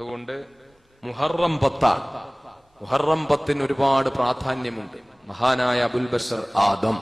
അതുകൊണ്ട് മുഹറം പത്താണ് മുഹറം പത്തിന് ഒരുപാട് പ്രാധാന്യമുണ്ട്. മഹാനായ അബുൽ ബഷർ ആദം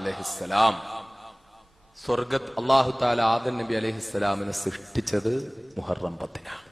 അലഹിസ്സലാം. സ്വർഗത് അള്ളാഹു താല ആദൻ നബി അലഹിസ്സലാമിനെ സൃഷ്ടിച്ചത് മുഹറം പത്തിനാണ്.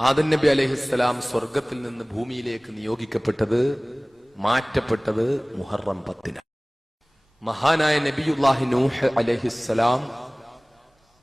ആദൻ നബി അലഹിസ്സലാം സ്വർഗത്തിൽ നിന്ന് ഭൂമിയിലേക്ക് നിയോഗിക്കപ്പെട്ടത് മാറ്റപ്പെട്ടത് മുഹറം പത്തിനാണ്. മഹാനായ നബിയുല്ലാഹി നൂഹ് അലഹിസ്സലാം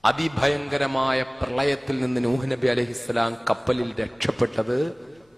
അതിഭയങ്കരമായ പ്രളയത്തിൽ നിന്ന് നൂഹ് നബി അലഹിസ്സലാം കപ്പലിൽ രക്ഷപ്പെട്ടത്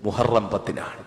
മുഹറം പത്തിനാണ്.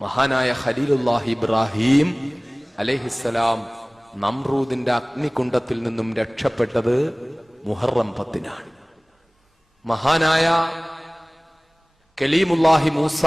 മഹാനായ ഖലീലുല്ലാഹി ഇബ്രാഹിം അലഹിസ്സലാം നമ്രൂദിന്റെ അഗ്നികുണ്ടത്തിൽ നിന്നും രക്ഷപ്പെട്ടത് മുഹറം പത്തിനാണ്. മഹാനായ കലീമുല്ലാഹി മൂസ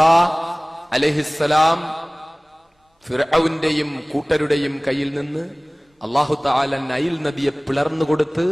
അലഹിസ്സലാം ഫിറൌന്റെയും കൂട്ടരുടെയും കയ്യിൽ നിന്ന് അള്ളാഹു താല നൈൽ നദിയെ പിളർന്നു കൊടുത്ത്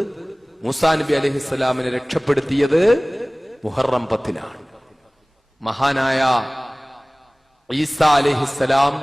മൂസാ നബി അലഹിസ്സലാമിനെ രക്ഷപ്പെടുത്തിയത് മുഹറം പത്തിനാണ്. മഹാനായ ഈസ അലഹിസ്സലാം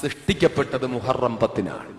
സൃഷ്ടിക്കപ്പെട്ടത് മുഹറം പത്തിനാണ്.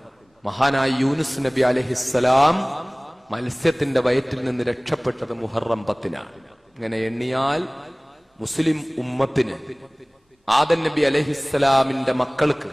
മഹാനായ യൂനുസ് നബി അലഹിസ്സലാം മത്സ്യത്തിന്റെ വയറ്റിൽ നിന്ന് രക്ഷപ്പെട്ടത് മുഹറം പത്തിനാണ്. ഇങ്ങനെ എണ്ണിയാൽ മുസ്ലിം ഉമ്മത്തിന് ആദൻ നബി അലഹിസ്സലാമിന്റെ മക്കൾക്ക്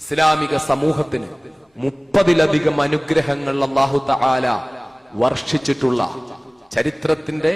ഇസ്ലാമിക സമൂഹത്തിന് മുപ്പതിലധികം അനുഗ്രഹങ്ങൾ അള്ളാഹു തആല വർഷിച്ചിട്ടുള്ള ചരിത്രത്തിന്റെ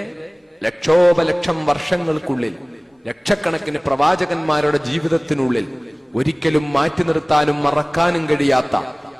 ലക്ഷോപലക്ഷം വർഷങ്ങൾക്കുള്ളിൽ ലക്ഷക്കണക്കിന് പ്രവാചകന്മാരുടെ ജീവിതത്തിനുള്ളിൽ ഒരിക്കലും മാറ്റി നിർത്താനും മറക്കാനും കഴിയാത്ത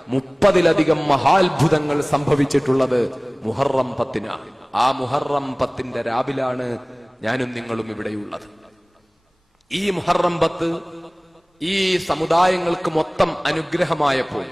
മുപ്പതിലധികം മഹാത്ഭുതങ്ങൾ സംഭവിച്ചിട്ടുള്ളത് മുഹറം പത്തിനാണ് ആ മുഹറം പത്തിന്റെ രാവിലാണ് ഞാനും നിങ്ങളും ഇവിടെയുള്ളത്. ഈ മുഹറം പത്ത് ഈ സമുദായങ്ങൾക്ക് മൊത്തം അനുഗ്രഹമായപ്പോൾ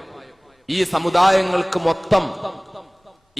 ഈ സമുദായങ്ങൾക്ക് മൊത്തം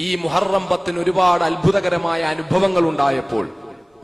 ഈ മുഹറം പത്തിന് ഒരുപാട് അത്ഭുതകരമായ അനുഭവങ്ങൾ ഉണ്ടായപ്പോൾ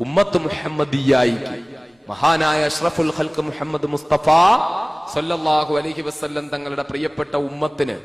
ഉമ്മത്ത് മുഹമ്മദിയായിക്ക് മഹാനായ അഷ്റഫുൽ ഹൽക്ക് മുഹമ്മദ് മുസ്തഫ സല്ലല്ലാഹു അലഹി വസ്ല്ലം തങ്ങളുടെ പ്രിയപ്പെട്ട ഉമ്മത്തിന്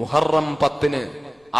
മുഹറം പത്തിന്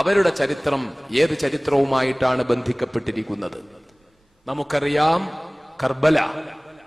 അവരുടെ ചരിത്രം ഏത് ചരിത്രവുമായിട്ടാണ് ബന്ധിക്കപ്പെട്ടിരിക്കുന്നത്? നമുക്കറിയാം കർബല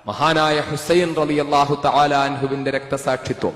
മഹാനായ ഹുസൈൻ റലി അള്ളാഹു താലാൻഹുവിന്റെ രക്തസാക്ഷിത്വം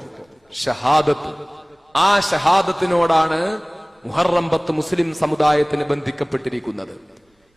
ഷഹാദത്ത്. ആ ഷഹാദത്തിനോടാണ് മുഹറം പത്ത് മുസ്ലിം സമുദായത്തിന് ബന്ധിക്കപ്പെട്ടിരിക്കുന്നത്.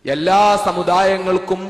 എല്ലാ സമുദായങ്ങൾക്കും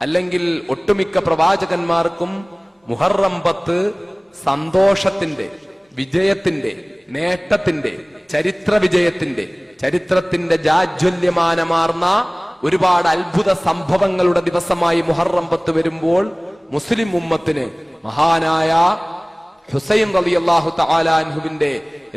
അല്ലെങ്കിൽ ഒട്ടുമിക്ക പ്രവാചകന്മാർക്കും മുഹറം പത്ത് സന്തോഷത്തിന്റെ വിജയത്തിന്റെ നേട്ടത്തിന്റെ ചരിത്ര വിജയത്തിന്റെ ചരിത്രത്തിന്റെ ജാജ്വല്യമാനമാർന്ന ഒരുപാട് അത്ഭുത സംഭവങ്ങളുടെ ദിവസമായി മുഹറം പത്ത് വരുമ്പോൾ മുസ്ലിം ഉമ്മത്തിന് മഹാനായ ഹുസൈൻ റലി അള്ളാഹു തലാൻഹുവിന്റെ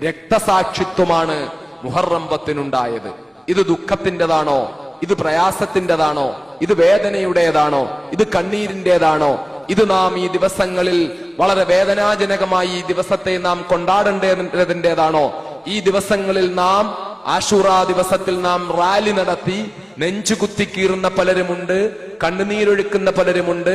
രക്തസാക്ഷിത്വമാണ് മുഹറം പത്തിനുണ്ടായത് ഇത് ദുഃഖത്തിന്റെതാണോ? ഇത് പ്രയാസത്തിന്റെതാണോ? ഇത് വേദനയുടേതാണോ? ഇത് കണ്ണീരിന്റെതാണോ? ഇത് നാം ഈ ദിവസങ്ങളിൽ വളരെ വേദനാജനകമായി ഈ ദിവസത്തെ നാം കൊണ്ടാടേണ്ടതിന്റെതാണോ? ഈ ദിവസങ്ങളിൽ നാം ആഷുറ ദിവസത്തിൽ നാം റാലി നടത്തി നെഞ്ചു കുത്തിക്കീറുന്ന പലരുമുണ്ട് കണ്ണുനീരൊഴുക്കുന്ന പലരുമുണ്ട്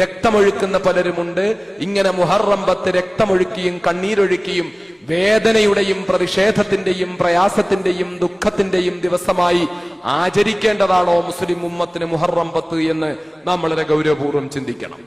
രക്തമൊഴുക്കുന്ന പലരുമുണ്ട്. ഇങ്ങനെ മുഹറമ്പത്ത് രക്തമൊഴുക്കിയും കണ്ണീരൊഴുക്കിയും വേദനയുടെയും പ്രതിഷേധത്തിന്റെയും പ്രയാസത്തിന്റെയും ദുഃഖത്തിന്റെയും ദിവസമായി ആചരിക്കേണ്ടതാണോ മുസ്ലിം ഉമ്മത്തിന് മുഹറമ്പത്ത് എന്ന് നാം വളരെ ഗൗരവപൂർവം ചിന്തിക്കണം.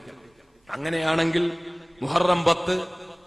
അങ്ങനെയാണെങ്കിൽ മുഹറമ്പത്ത്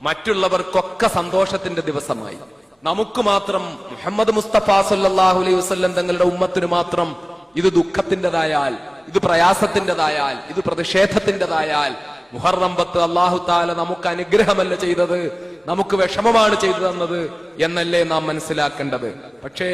മറ്റുള്ളവർക്കൊക്കെ സന്തോഷത്തിന്റെ ദിവസമായി. നമുക്ക് മാത്രം മുഹമ്മദ് മുസ്തഫ സല്ലാഹു അലൈഹി വസ്ല്ലം തങ്ങളുടെ ഉമ്മത്തിന് മാത്രം ഇത് ദുഃഖത്തിന്റെതായാൽ ഇത് പ്രയാസത്തിന്റെതായാൽ ഇത് പ്രതിഷേധത്തിന്റെതായാൽ മുഹറം പത്ത് അള്ളാഹു താല നമുക്ക് അനുഗ്രഹമല്ല ചെയ്തത് നമുക്ക് വിഷമമാണ് ചെയ്തു തന്നത് എന്നല്ലേ നാം മനസ്സിലാക്കേണ്ടത്. പക്ഷേ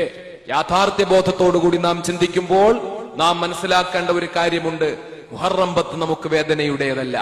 യാഥാർത്ഥ്യ ബോധത്തോടുകൂടി നാം ചിന്തിക്കുമ്പോൾ നാം മനസ്സിലാക്കേണ്ട ഒരു കാര്യമുണ്ട്. മുഹറം പത്ത് നമുക്ക് വേദനയുടേതല്ല.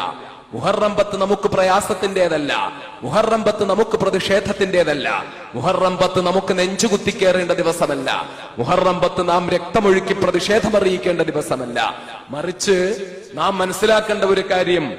മുഹറം പത്ത് നമുക്ക് പ്രയാസത്തിന്റേതല്ല മുഹറം പത്ത് നമുക്ക് പ്രതിഷേധത്തിന്റേതല്ല മുഹറം പത്ത് നമുക്ക് നെഞ്ചു കുത്തിക്കേറേണ്ട ദിവസമല്ല. മുഹറം പത്ത് നാം രക്തമൊഴുക്കി പ്രതിഷേധമറിയിക്കേണ്ട ദിവസമല്ല. മറിച്ച് നാം മനസ്സിലാക്കേണ്ട ഒരു കാര്യം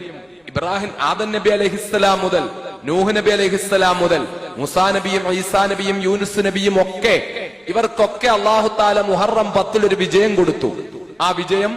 ഇബ്രാഹിം ആദൻ നബി അലഹിസ്സലാം മുതൽ നൂഹ് നബി അലഹിസ്സലാം മുതൽ മുസാ നബിയും ഈസാ നബിയും യൂനുസ് നബിയും ഒക്കെ ഇവർക്കൊക്കെ അള്ളാഹു താല മുഹറം പത്തിൽ ഒരു വിജയം കൊടുത്തു. ആ വിജയം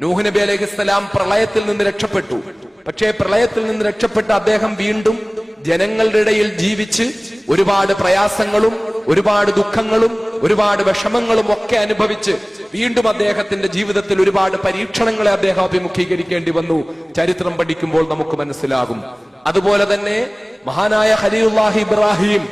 നൂഹ് നബി അലഹിസ്സലാം പ്രളയത്തിൽ നിന്ന് രക്ഷപ്പെട്ടു. പക്ഷേ പ്രളയത്തിൽ നിന്ന് രക്ഷപ്പെട്ട അദ്ദേഹം വീണ്ടും ജനങ്ങളുടെ ഇടയിൽ ജീവിച്ച് ഒരുപാട് പ്രയാസങ്ങളും ഒരുപാട് ദുഃഖങ്ങളും ഒരുപാട് വിഷമങ്ങളും ഒക്കെ അനുഭവിച്ച് വീണ്ടും അദ്ദേഹത്തിന്റെ ജീവിതത്തിൽ ഒരുപാട് പരീക്ഷണങ്ങളെ അദ്ദേഹം അഭിമുഖീകരിക്കേണ്ടി വന്നു. ചരിത്രം പഠിക്കുമ്പോൾ നമുക്ക് മനസ്സിലാകും. അതുപോലെ തന്നെ മഹാനായ ഹലിഹി ഇബ്രാഹിം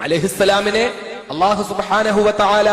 അലഹിസ്സലാമിനെ അള്ളാഹു സുബാനഹുവല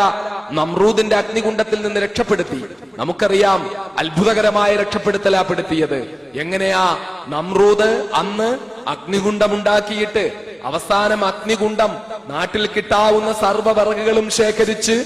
നമ്രൂദിന്റെ അഗ്നികുണ്ടത്തിൽ നിന്ന് രക്ഷപ്പെടുത്തി. നമുക്കറിയാം അത്ഭുതകരമായ രക്ഷപ്പെടുത്തലാപ്പെടുത്തിയത്. എങ്ങനെയാ നമ്രൂദ് അന്ന് അഗ്നികുണ്ഡമുണ്ടാക്കിയിട്ട് അവസാനം അഗ്നികുണ്ഡം നാട്ടിൽ കിട്ടാവുന്ന സർവവർഗകളും ശേഖരിച്ച്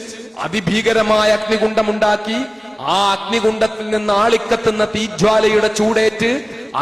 അതിഭീകരമായ അഗ്നികുണ്ഡമുണ്ടാക്കി ആ അഗ്നികുണ്ഡത്തിൽ നിന്ന് ആളിക്കത്തുന്ന തീജ്വാലയുടെ ചൂടേറ്റ്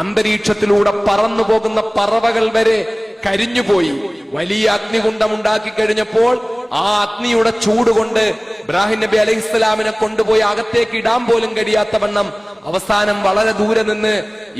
അന്തരീക്ഷത്തിലൂടെ പറന്നു പോകുന്ന പറവകൾ വരെ കരിഞ്ഞുപോയി. വലിയ അഗ്നികുണ്ടം ഉണ്ടാക്കി കഴിഞ്ഞപ്പോൾ ആ അഗ്നിയുടെ ചൂട് കൊണ്ട് ഇബ്രാഹിം നബി അലൈഹി ഇസ്ലാമിനെ കൊണ്ടുപോയി അകത്തേക്ക് ഇടാൻ പോലും കഴിയാത്ത വണ്ണം അവസാനം വളരെ ദൂരെ നിന്ന്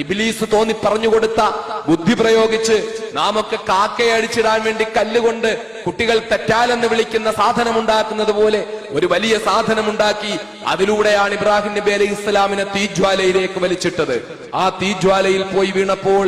ഇബിലീസ് തോന്നി പറഞ്ഞു കൊടുത്ത ബുദ്ധി പ്രയോഗിച്ച് നാമൊക്കെ കാക്കയെ അടിച്ചിടാൻ വേണ്ടി കല്ലുകൊണ്ട് കുട്ടികൾ തെറ്റാലെന്ന് വിളിക്കുന്ന സാധനം ഉണ്ടാക്കുന്നത് പോലെ ഒരു വലിയ സാധനം ഉണ്ടാക്കി അതിലൂടെയാണ് ഇബ്രാഹിം നബി അലൈഹി ഇസ്ലാമിനെ തീജ്വാലയിലേക്ക് വലിച്ചിട്ടത്. ആ തീജ്വാലയിൽ പോയി വീണപ്പോൾ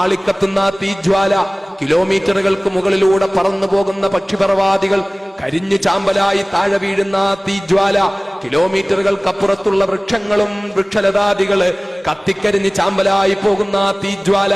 ആളിക്കത്തുന്ന തീജ്വാല കിലോമീറ്ററുകൾക്ക് മുകളിലൂടെ പറന്നു പോകുന്ന പക്ഷിപർവാദികൾ കരിഞ്ഞു ചാമ്പലായി താഴെ വീഴുന്ന തീജ്വാല കിലോമീറ്ററുകൾക്കപ്പുറത്തുള്ള വൃക്ഷങ്ങളും വൃക്ഷലതാദികൾ കത്തിക്കരിഞ്ഞ് ചാമ്പലായി പോകുന്ന തീജ്വാല.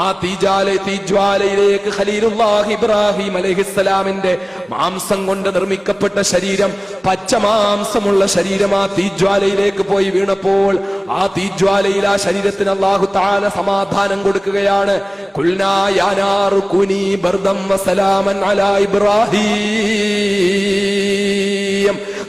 ആ തീജാല തീജ്വാലയിലേക്ക് ഖലീലുല്ലാഹി ഇബ്രാഹിം അലഹിസ്സലാമിന്റെ മാംസം കൊണ്ട് നിർമ്മിക്കപ്പെട്ട ശരീരം പച്ച മാംസമുള്ള ശരീരം ആ തീജ്വാലയിലേക്ക് പോയി വീണപ്പോൾ ആ തീജ്വാലയിൽ ആ ശരീരത്തിന് അള്ളാഹു താല സമാധാനം കൊടുക്കുകയാണ്.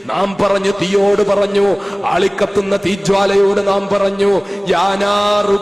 നാം പറഞ്ഞു തീയോട് പറഞ്ഞു ആളിക്കത്തുന്ന തീജ്വാലയോട് നാം പറഞ്ഞു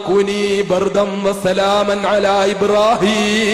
കുനി ബർദം വസലാമൻ അലാ ഇബ്രാഹീം.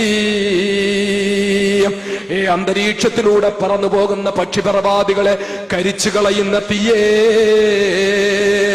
ഈ അന്തരീക്ഷത്തിലൂടെ പറന്നു പോകുന്ന പക്ഷിപറവാദികളെ കരിച്ചു കളയുന്ന തീയേ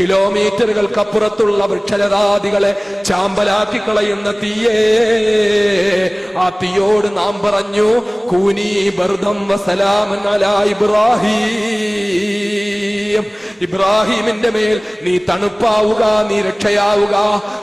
കിലോമീറ്ററുകൾക്കപ്പുറത്തുള്ള വൃക്ഷലതാദികളെ ചാമ്പലാക്കി കളയുന്ന തീയേ. ആ തീയോട് നാം പറഞ്ഞു കൂനി ബർദം വസലാമൻ അലാ ഇബ്രാഹിം. ഇബ്രാഹിമിന്റെ മേൽ നീ തണുപ്പാവുക നീ രക്ഷയാവുക.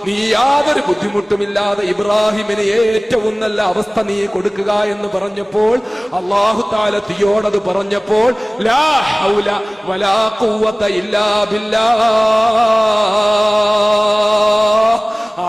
നീ യാതൊരു ബുദ്ധിമുട്ടുമില്ലാതെ ഇബ്രാഹിമിന് ഏറ്റവും നല്ല അവസ്ഥ നീ കൊടുക്കുക എന്ന് പറഞ്ഞപ്പോൾ അള്ളാഹു താല തീയോടത് പറഞ്ഞപ്പോൾ ലാ ഹൗല വലാ ഇല്ലാ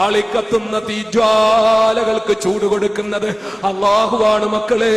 ആളിക്കത്തുന്ന തീജ്വാലകൾക്ക് ചൂട് കൊടുക്കുന്നത് അള്ളാഹുവാണ് മക്കളെ.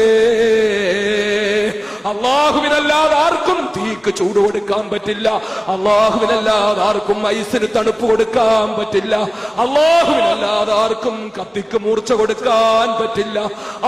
അള്ളാഹുവിനല്ലാതെ ആർക്കും തീക്ക് ചൂട് കൊടുക്കാൻ പറ്റില്ല. അള്ളാഹുവിനല്ലാതെ ആർക്കും ഐസിന് തണുപ്പ് കൊടുക്കാൻ പറ്റില്ല. അള്ളാഹുവിനല്ലാതെ ആർക്കും കത്തിക്ക് മൂർച്ച കൊടുക്കാൻ പറ്റില്ല.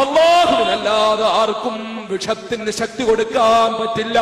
അള്ളാഹുവിനല്ലാതെ ആർക്കും വിഷത്തിന് ശക്തി കൊടുക്കാൻ പറ്റില്ല.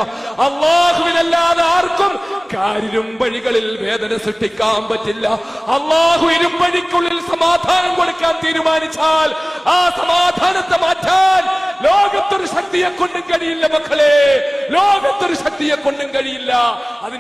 അള്ളാഹുവിനല്ലാതെ ആർക്കും കാരിരും വഴികളിൽ വേദന സൃഷ്ടിക്കാൻ പറ്റില്ല. അള്ളാഹു ഇരുമ്പഴിക്കുള്ളിൽ സമാധാനം കൊടുക്കാൻ തീരുമാനിച്ചാൽ ആ സമാധാനത്തെ മാറ്റാൻ ലോകത്തൊരു ശക്തിയെ കൊണ്ടും കഴിയില്ല മക്കളെ. ലോകത്തൊരു ശക്തിയെ കൊണ്ടും കഴിയില്ല. അതിന്